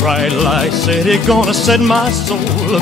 Bright light city, gonna set my soul,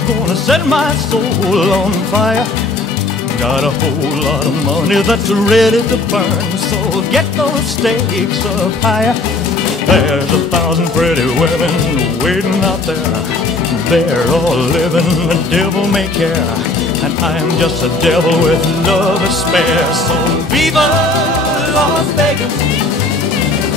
gonna set my soul on fire. Got a whole lot of money that's ready to burn, so get those stakes up higher. There's a thousand pretty women waiting out there. They're all living the devil may care. And I'm just a devil with love to spare. So viva Las Vegas!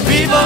Viva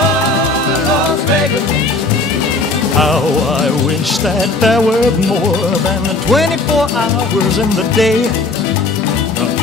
Las Vegas! How I wish that there were more than 24 hours in the day.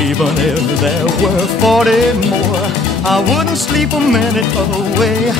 Even if there were 40 more, I wouldn't sleep a minute away.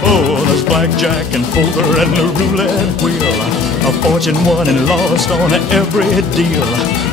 Oh, there's blackjack and poker and the roulette wheel. A fortune won and lost on every deal.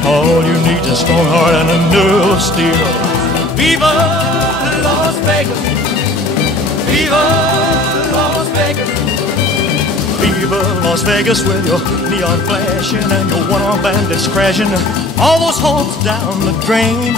All you need is a strong heart and a nerve of steel. Viva Las Vegas! Viva Las Vegas with your neon flashing and your one-armed bandits crashing. All those hopes down the drain.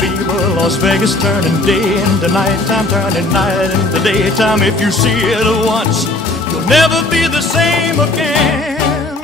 Viva Las Vegas turning day into nighttime, turning night into daytime. If you see it once, you'll never be the same again.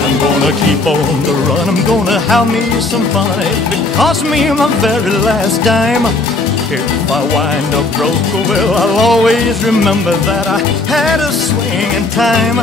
I'm gonna keep on the run, I'm gonna have me some fun. It cost me my very last dime. If I wind up broke, well, I'll always remember that I had a swing in time.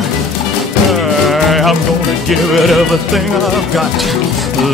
I'm gonna give it everything I've got.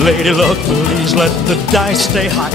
Lady luck, please let the dice stay hot.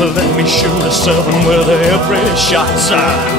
Let me shoot a seven with every shot.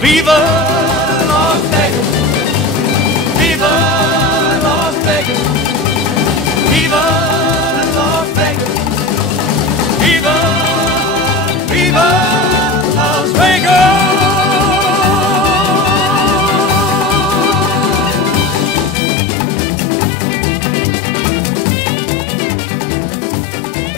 Viva